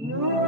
Yeah.